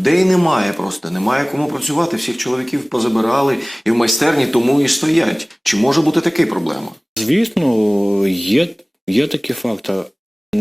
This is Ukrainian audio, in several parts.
Людей немає просто, немає кому працювати. Всіх чоловіків позабирали і в майстерні тому і стоять. Чи може бути така проблема? Звісно, є, є такий фактор,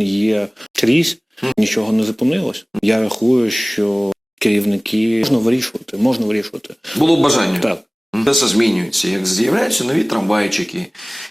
є скрізь, нічого не зупинилось. Я рахую, що керівники можна вирішувати, можна вирішувати. Було б бажання. Так. Це все змінюється. Як з'являються нові трамвайчики,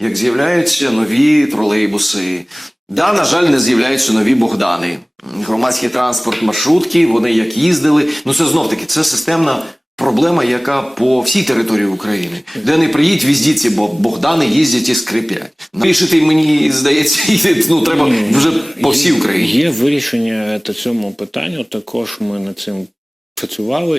як з'являються нові тролейбуси. Да, на жаль, не з'являються нові Богдани. Громадський транспорт, маршрутки, вони як їздили. Ну це знов таки це системна проблема, яка по всій території України. Де не приїдь, візді ці Бо- Богдани їздять і скрипять. Вирішити, мені здається, ну треба вже по всій Україні. Є вирішення та цьому питанню. Також ми над цим працювали,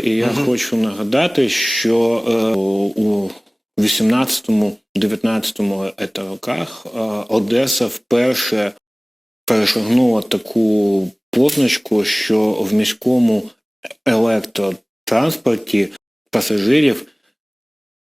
і я Мгм. хочу нагадати, що е, у 18-19 ета роках е, Одеса вперше перешагнула таку позначку, що в міському електротранспорті пасажирів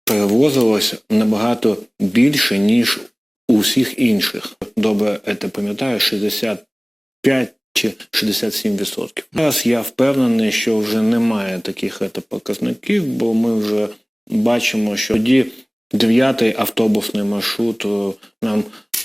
перевозилось набагато більше, ніж у всіх інших. Добре, це пам'ятаю, 65 чи 67%. Зараз я впевнений, що вже немає таких ето показників, бо ми вже бачимо, що тоді дев'ятий автобусний маршрут е, нам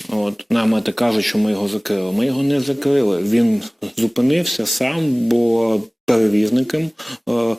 От нам це кажуть, що ми його закрили. Ми його не закрили. Він зупинився сам, бо перевізникам е,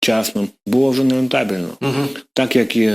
часним було вже нерентабельно Угу. так як і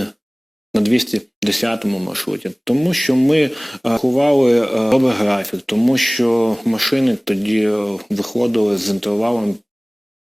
на 210-му маршруті, тому що ми е, рахували е, добрий графік, тому що машини тоді е, виходили з інтервалом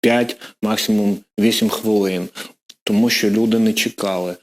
5, максимум 8 хвилин, тому що люди не чекали.